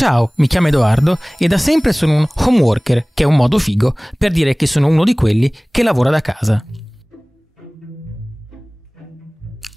Ciao, mi chiamo Edoardo e da sempre sono un homeworker, che è un modo figo per dire che sono uno di quelli che lavora da casa.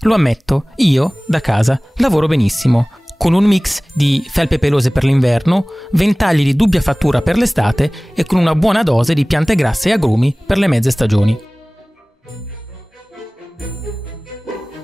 Lo ammetto, io, da casa, lavoro benissimo, con un mix di felpe pelose per l'inverno, ventagli di dubbia fattura per l'estate e con una buona dose di piante grasse e agrumi per le mezze stagioni.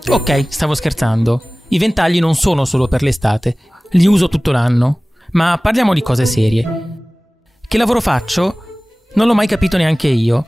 Ok, stavo scherzando. I ventagli non sono solo per l'estate, li uso tutto l'anno. Ma parliamo di cose serie. Che lavoro faccio? Non l'ho mai capito neanche io.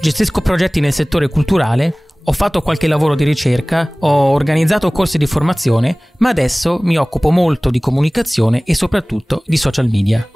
Gestisco progetti nel settore culturale, ho fatto qualche lavoro di ricerca, ho organizzato corsi di formazione, ma adesso mi occupo molto di comunicazione e soprattutto di social media.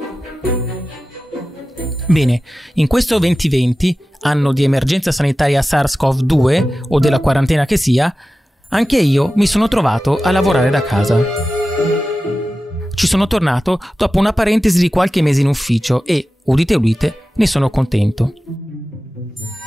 Bene, in questo 2020, anno di emergenza sanitaria SARS-CoV-2 o della quarantena che sia, anche io mi sono trovato a lavorare da casa. Ci sono tornato dopo una parentesi di qualche mese in ufficio e, udite udite, ne sono contento.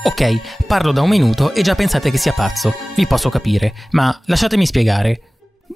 Ok, parlo da un minuto e già pensate che sia pazzo, vi posso capire, ma lasciatemi spiegare.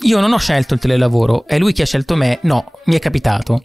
Io non ho scelto il telelavoro, è lui che ha scelto me, no, mi è capitato.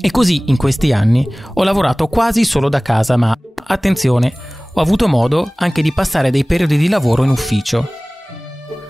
E così, in questi anni, ho lavorato quasi solo da casa, ma, attenzione, ho avuto modo anche di passare dei periodi di lavoro in ufficio.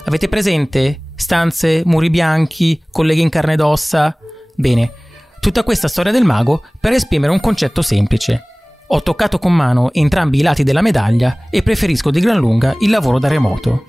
Avete presente? Stanze, muri bianchi, colleghi in carne ed ossa? Bene, tutta questa storia del mago per esprimere un concetto semplice. Ho toccato con mano entrambi i lati della medaglia e preferisco di gran lunga il lavoro da remoto.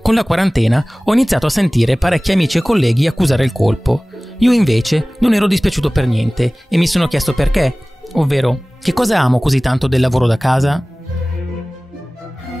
Con la quarantena ho iniziato a sentire parecchi amici e colleghi accusare il colpo. Io invece non ero dispiaciuto per niente e mi sono chiesto perché, ovvero che cosa amo così tanto del lavoro da casa?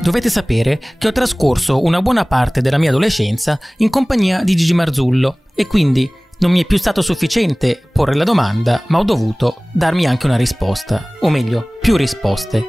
Dovete sapere che ho trascorso una buona parte della mia adolescenza in compagnia di Gigi Marzullo e quindi non mi è più stato sufficiente porre la domanda, ma ho dovuto darmi anche una risposta, o meglio, più risposte.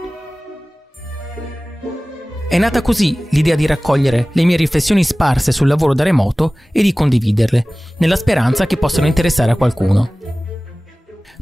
È nata così l'idea di raccogliere le mie riflessioni sparse sul lavoro da remoto e di condividerle, nella speranza che possano interessare a qualcuno.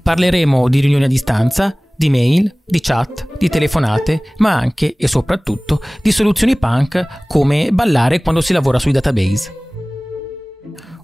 Parleremo di riunioni a distanza, di mail, di chat, di telefonate, ma anche e soprattutto di soluzioni punk come ballare quando si lavora sui database.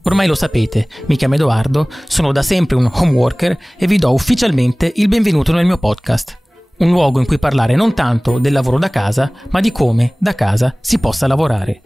Ormai lo sapete, mi chiamo Edoardo, sono da sempre un homeworker e vi do ufficialmente il benvenuto nel mio podcast. Un luogo in cui parlare non tanto del lavoro da casa, ma di come da casa si possa lavorare.